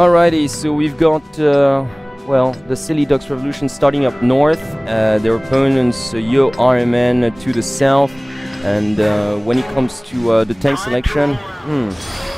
Alrighty, so we've got, uh, well, the Silly Ducks Revolution starting up north. Uh, their opponents, uh, Yoe Ironmen to the south. And uh, when it comes to uh, the tank selection, hmm,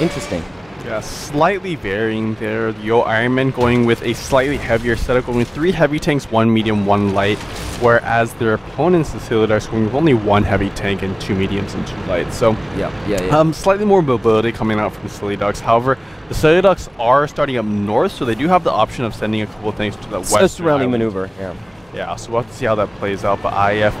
interesting. Yeah, slightly varying there. Yoe Ironmen going with a slightly heavier setup, going with three heavy tanks, one medium, one light, whereas their opponents, the Silly Ducks, going with only one heavy tank and two mediums and two lights. So, Yeah, yeah, yeah. um, slightly more mobility coming out from the Silly Ducks. However, the Silly Ducks are starting up north, so they do have the option of sending a couple of things to the It's west. a surrounding maneuver, yeah. Yeah, so we'll have to see how that plays out. But IF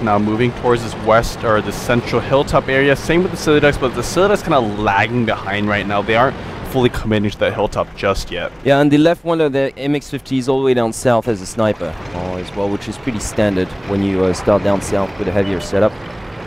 now moving towards this west or the central hilltop area. Same with the Silly Ducks, but the Silly Ducks kind of lagging behind right now. They aren't fully committing to that hilltop just yet. Yeah, and the left one of the MX-50s all the way down south as a sniper uh, as well, which is pretty standard when you uh, start down south with a heavier setup.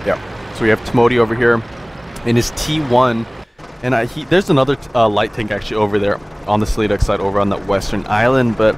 Yep. So we have Timoti over here in his T1. And I, he, there's another uh, light tank actually over there on the Silly side over on that western island. But,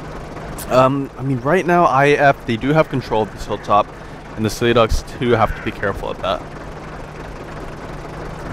um, I mean, right now, IF, they do have control of this hilltop. And the Silly too, have to be careful of that.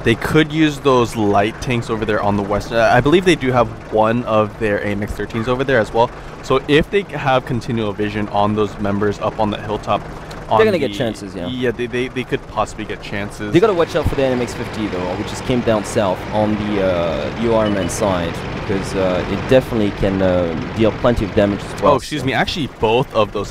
They could use those light tanks over there on the west. Uh, I believe they do have one of their AMX-13s over there as well. So if they have continual vision on those members up on the hilltop, on gonna get chances, yeah. Yeah, they, they, they could possibly get chances. They gotta watch out for the AMX-50 though, which just came down south on the uh, Yoe Ironmen side, because uh, it definitely can uh, deal plenty of damage as well. oh, excuse me. Actually, both of those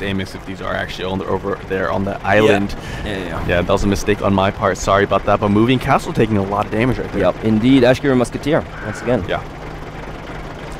AMX-50s are actually on the, over there on the island. Yeah, yeah. Yeah, that was a mistake on my part. Sorry about that. But moving castle taking a lot of damage right there. Yep, indeed. Ashkira Musketeer, once again. Yeah.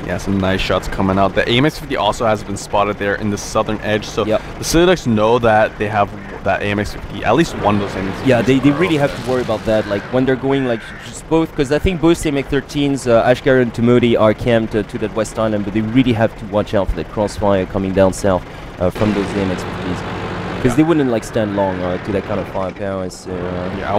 Yeah, some nice shots coming out. The AMX-50 also has been spotted there in the southern edge, so Yep. the Ducks know that they have that AMX-50, at least one of those AMX-50s. Yeah, they, they really have to worry about that. Like when they're going like just both, because I think both MX-13s, uh, Ashgar and Tumodi, are camped uh, to that west island, but they really have to watch out for that crossfire coming down south uh, from those AMX-50s, because they wouldn't like stand long uh, to that kind of firepower. So uh, Yeah, I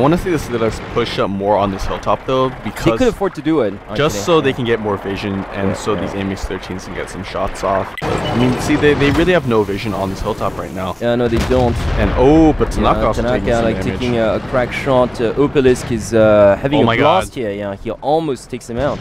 want to see the Ducks push up more on this hilltop though, they because could afford to do it. just so they can get more vision and Yeah, so yeah. these AMX-13s can get some shots off. But, I mean, see, they, they really have no vision on this hilltop right now. Yeah, no, they don't. And oh, but Tanaka Yeah, also taking Tanaka some like damage. taking a, a crack shot. Uh, Opelisk is uh, having Oh a my blast God. here. Yeah, he almost takes him out.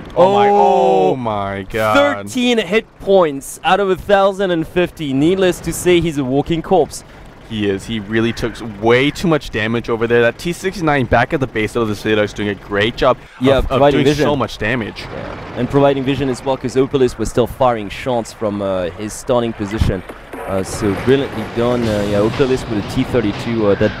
Oh my, Oh, oh my god. 13 hit points out of 1,050. Needless to say, he's a walking corpse. He is. He really took way too much damage over there. That T69 back at the base of the Silly Ducks doing a great job Yeah, of, of providing doing vision. so much damage. Yeah. And providing vision as well, because Opolis was still firing shots from uh, his starting position. Uh, so brilliantly done. Uh, yeah, Opolis with a T32, uh, that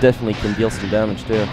definitely can deal some damage there.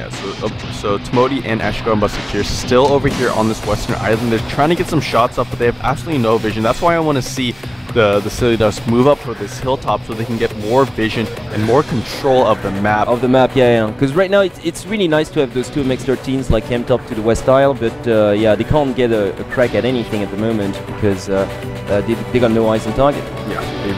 Yeah, so uh, so Timoti and Ashgar and Musketeer still over here on this western island. They're trying to get some shots up, but they have absolutely no vision. That's why I want to see the the Silly Ducks move up for this hilltop so they can get more vision and more control of the map. Of the map, yeah, yeah. Because right now it's, it's really nice to have those two MX-13s like camped up to the west isle, but uh, yeah, they can't get a, a crack at anything at the moment because uh, uh, they, they got no eyes on target. yeah, they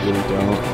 really don't.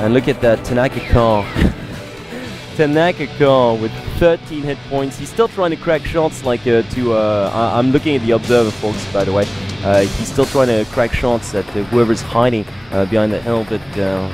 And look at that Tanaka car. Tanaka car with 13 hit points. He's still trying to crack shots like uh, to. Uh, I- I'm looking at the observer, folks, by the way. Uh, he's still trying to crack shots at uh, whoever's hiding uh, behind the hill, but uh,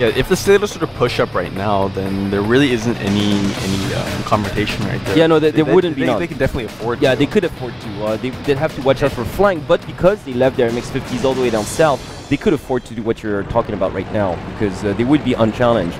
Yeah, if the Silly sort of push up right now, then there really isn't any any confrontation right there. Yeah, no, there- there wouldn't be they. They can definitely afford. yeah, to. they could afford to. Uh, they, they'd have to watch out for flank, but because they left their MX-50s all the way down south, they could afford to do what you're talking about right now because uh, they would be unchallenged.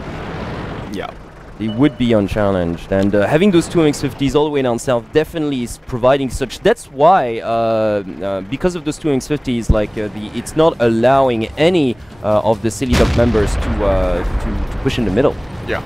Yeah. They would be unchallenged, and uh, having those two MX-50s all the way down south definitely is providing such. That's why, uh, uh, because of those two MX-50s, like uh, the, it's not allowing any uh, of the Silly Duck members to, uh, to to push in the middle. Yeah.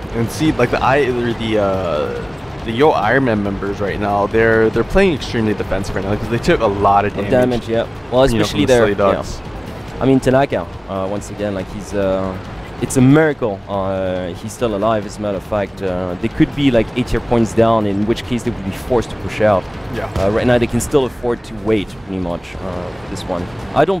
And see, like the I or the uh, the Yoe Ironmen members right now, they're they're playing extremely defensive right now because they took a lot of damage. damage, yeah. Well, especially you know, especially the yeah. I mean Tanaka, uh, once again, like he's. Uh, it's a miracle uh, he's still alive. As a matter of fact, uh, they could be like eight tier points down, in which case they would be forced to push out. Yeah. Uh, right now, they can still afford to wait, pretty much, uh, for this one. I don't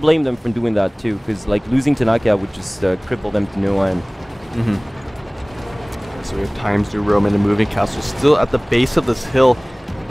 blame them for doing that too, because like losing Tanaka would just uh, cripple them to no end. So we have Times New Roman and Moving Castle still at the base of this hill.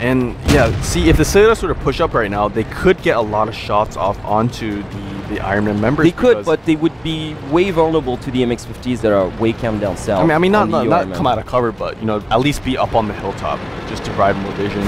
And yeah, see, if the Ducks were to push up right now, they could get a lot of shots off onto the, the Ironman members. They could, but they would be way vulnerable to the MX-50s that are way camped down south. I mean, I mean, not not, not come out of cover, but you know, at least be up on the hilltop just to provide more vision.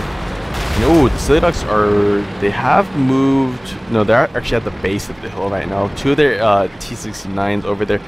Oh, the Silly Ducks are they have moved. No, they're actually at the base of the hill right now. Two of their uh, T69s over there.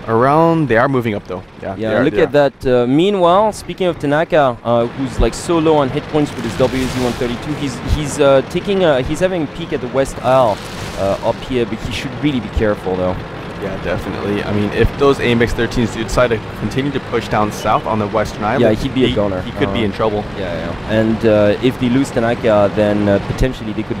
Around, they are moving up though. Yeah. Yeah, are- look at that. Uh, meanwhile, speaking of Tanaka, uh, who's like so low on hit points with his WZ-132, he's he's uh, taking a, he's having a peek at the west aisle uh, up here, but he should really be careful though. Yeah, definitely. I mean, if those AMX 13s do decide to continue to push down south on the western island, Yeah, he'd be a he, goner. He could be Uh, in trouble. Yeah, yeah. And uh, if they lose Tanaka, then uh, potentially they could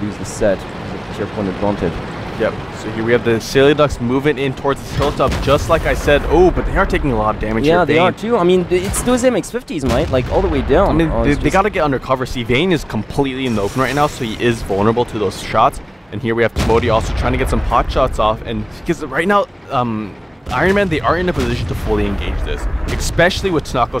lose the set because the tier point advantage. Yep. So here we have the Silly Ducks moving in towards this hilltop, just like I said. Oh, but they are taking a lot of damage Yeah, they Vayne. are too. I mean, it's those MX-50s, mate, like all the way down. I mean, Uh, they, they got to get undercover. See, Vayne is completely in the open right now, so he is vulnerable to those shots. And here we have Timoti also trying to get some pot shots off. And because right now, um, Iron Man, they aren't in a position to fully engage this, especially with Tanaka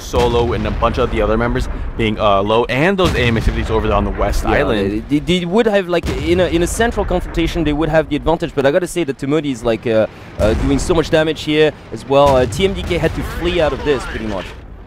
solo and a bunch of the other members being uh, low, and those AMX 50s over there on the West Yeah, Island. They, they would have like in a in a central confrontation they would have the advantage, but I gotta say that Timoti is like uh, uh, doing so much damage here as well. Uh, TMDK had to flee out of this pretty much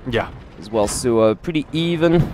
Yeah. as well, so uh, pretty even.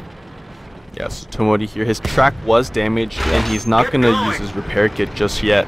Yes, Tomodi here. His track was damaged, and he's not going to use his repair kit just yet.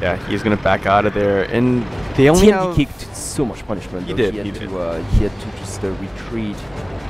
Yeah, he's going to back out of there. And they only have... TMDK took so much punishment. He though. did, He had he to did. Uh, he had to just uh, retreat.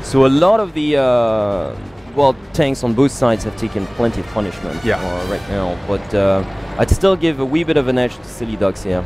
So a lot of the uh, well tanks on both sides have taken plenty of punishment Yeah. uh, right now, but uh, I'd still give a wee bit of an edge to Silly Ducks here.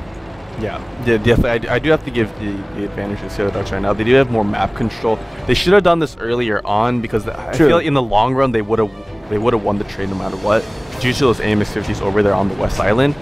Yeah, yeah definitely. I, I do have to give the, the advantage to Silly Ducks right now. They do have more map control. They should have done this earlier on because I feel like in the long run they would have they would have won the trade no matter what due to those AMX 50s over there on the West Island.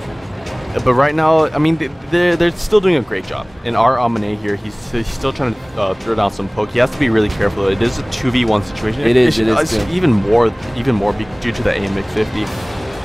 But right now, I mean, they- they're, they're still doing a great job. And our Amane here, he's, he's still trying to uh, throw down some poke. He has to be really careful. though. It is a 2v1 situation. It is, should- it is it's even more, even more be- due to the AMX 50.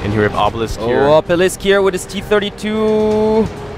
And here we have Obelisk here. Oh, Obelisk here with his T32.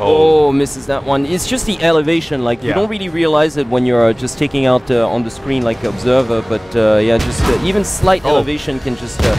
Oh. misses that one. It's just the elevation. Like you don't really realize it when you're just taking out uh, on the screen like observer. But uh, yeah, just uh, even slight Oh. elevation can just. Uh,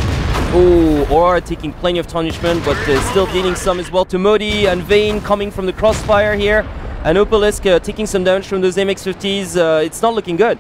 oh, Aurora taking plenty of punishment, but uh, still dealing some as well to Modi and Vayne coming from the crossfire here. And Opelisk uh, taking some damage from those MX-50s. Uh, it's not looking good.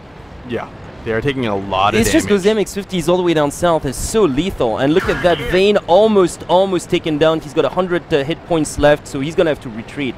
Yeah, they are taking a lot of It's damage. just those MX-50s all the way down south is so lethal. And look at that, Vayne almost, almost taken down. He's got 100 uh, hit points left, so he's gonna have to retreat.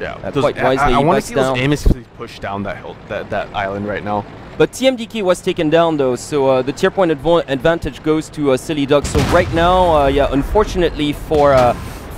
Yeah, Uh, those- quite I- wisely, I, he want to see those down. Amos push down that hill, that that island right now. But TMDK was taken down though, so uh, the tier point advantage goes to uh, Silly Duck. So right now, uh, yeah, unfortunately for uh,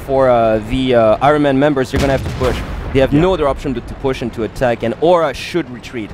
for uh, the uh, Iron Man members, you're gonna have to push. They have no other option but to push and to attack, and Aura should retreat.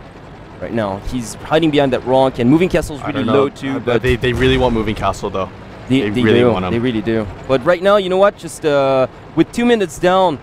Right now, he's hiding behind that rock, and moving castle's I really low too. Uh, but they they really want moving castle though. They, They they really do. want 'em. They really do. But right now, you know what? Just uh, with two minutes down,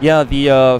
yeah, the uh,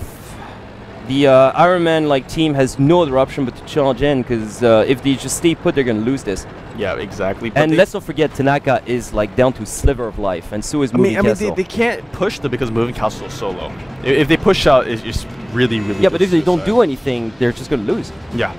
the uh, Iron Man like team has no other option but to charge in because uh, if they just stay put, they're gonna lose this. Yeah, exactly. But and let's not forget, Tanaka is like down to sliver of life, and so is I Moving mean, I mean, they, they can't push them because moving castle is so low. I- If they push out, it's just really really. yeah, but if they don't do anything, they're just gonna lose. yeah,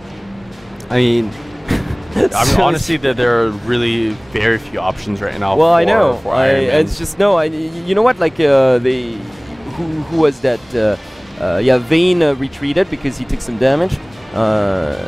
I mean. I mean, honestly, that there are really very few options right now. Well, for, I know. I, it's just no. I, you know what? Like uh, they, who, who was that? Uh, uh, yeah, Vayne uh, retreated because he took some damage. Uh,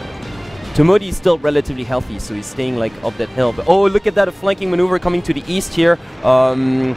Tomodi is still relatively healthy, so he's staying like up that hill. But oh, look at that! A flanking maneuver coming to the east here. Um,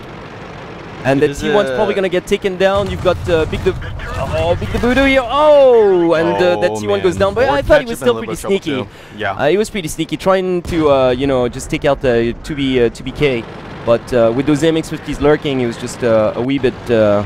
and the It is T1's probably gonna get taken down. You've got uh, Big the oh Big the Voodoo here. Oh, and uh, that Oh, T1 goes down. But I thought he was still pretty bit of trouble sneaky. Yeah. Uh, he was pretty sneaky, trying to uh, you know just take out the 2B uh, 2BK, but uh, with those MX50s lurking, he was just uh, a wee bit uh,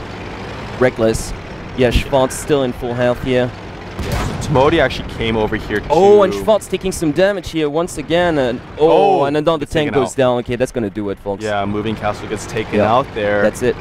reckless. Yeah, Schwartz still in full health here. Tomodi actually came over here. Oh, and Schwartz taking some damage here once again, and oh, Oh, and then the tank goes out. down. Okay, that's gonna do it, folks. Yeah, moving castle gets taken Yeah, out there. that's it.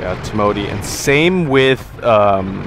Yeah, Tomodi, and same with um,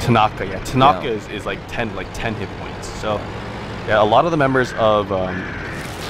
Tanaka. Yeah, Tanaka Yeah. is, is like ten like ten hit points. So yeah, a lot of the members of um,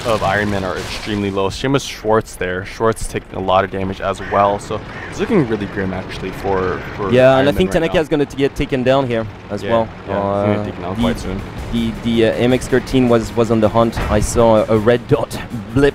of Iron Man are extremely low. Same Schwartz there. Schwartz taking a lot of damage as well. So it's looking really grim actually for for. Yeah, Iron and I Man think right Tanaka now. is gonna get taken down here as Yeah, well. Yeah, he's Uh, get taken out the- quite soon. The the uh, MX13 was was on the hunt. I saw a, a red dot blip.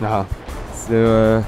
Uh-huh. So uh,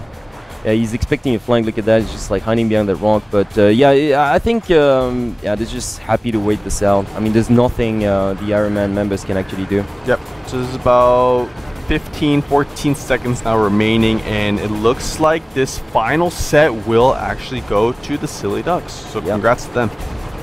yeah, he's expecting a flank. Look at that. He's just like hiding behind that rock. But uh, yeah, I I think um, yeah, they're just happy to wait this out. I mean, there's nothing uh, the Iron Man members can actually do. Yep. So this is about 15, 14 seconds now remaining, and it looks like this final set will actually go to the Silly Ducks. So Yep. congrats to them.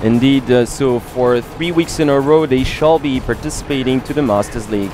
Indeed, uh, so for three weeks in a row, they shall be participating to the Masters League.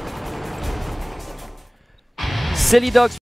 Silly Ducks